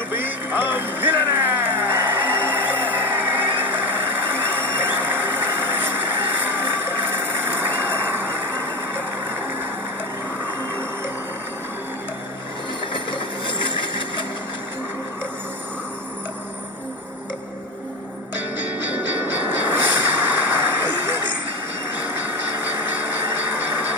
to be a millionaire.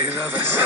Are you nervous?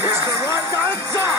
It's the right answer!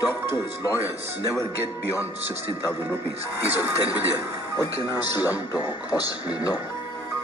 Doctors, lawyers never get beyond 16,000 rupees. He's on 10 million. What can a slum dog possibly know?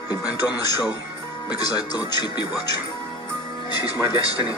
We went on the show because I thought she'd be watching. She's my destiny.